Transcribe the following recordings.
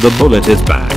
The Bullitt is back.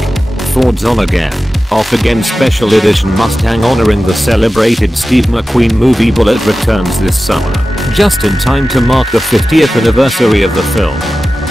Ford's on again. Off again special edition Mustang honoring the celebrated Steve McQueen movie Bullitt returns this summer. Just in time to mark the 50th anniversary of the film.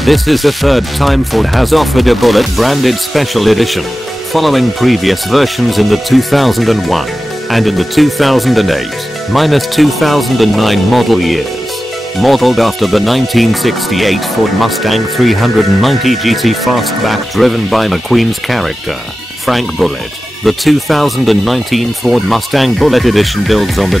This is the third time Ford has offered a Bullitt branded special edition, following previous versions in the 2001 and in the 2008 minus 2009 model years. Modeled after the 1968 Ford Mustang 390 GT Fastback driven by McQueen's character, Frank Bullitt. The 2019 Ford Mustang Bullitt Edition builds on the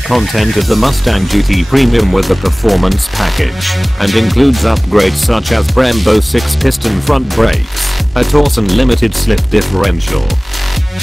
content of the Mustang GT Premium with a performance package and includes upgrades such as Brembo 6-piston front brakes, a Torsen limited slip differential,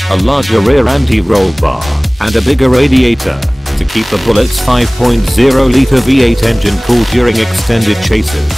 a larger rear anti-roll bar, and a bigger radiator to keep the Bullitt's 5.0 liter V8 engine cool during extended chases.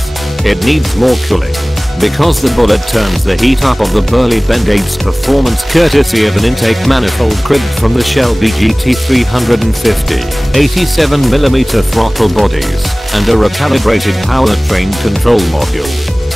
It needs more cooling because the Bullitt turns the heat up of the burly V8's performance courtesy of an intake manifold cribbed from the Shelby GT350, 87mm throttle bodies, and a recalibrated powertrain control module.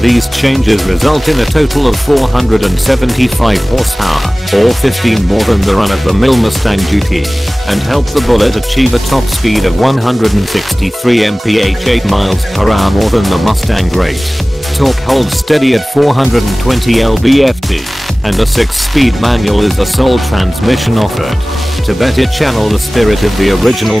These changes result in a total of 475 horsepower, or 15 more than the run-of-the-mill Mustang GT, and help the Bullitt achieve a top speed of 163 mph 8 miles per hour more than the Mustang Great. Torque holds steady at 420 lb-ft, and a 6-speed manual is the sole transmission offered. To better channel the spirit of the original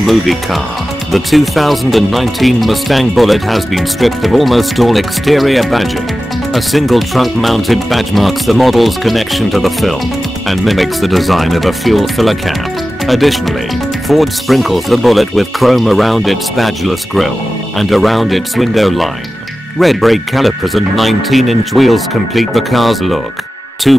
movie car, the 2019 Mustang Bullitt has been stripped of almost all exterior badging. A single trunk mounted badge marks the model's connection to the film and mimics the design of a fuel filler cap. Additionally, Ford sprinkles the Bullitt with chrome around its badgeless grille and around its window line. Red brake calipers and 19 inch wheels complete the car's look. Two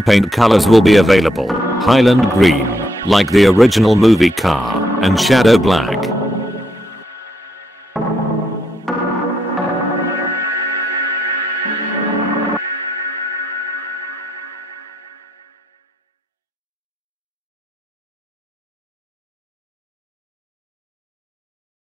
paint colors will be available, Highland Green, like the original movie car, and Shadow Black.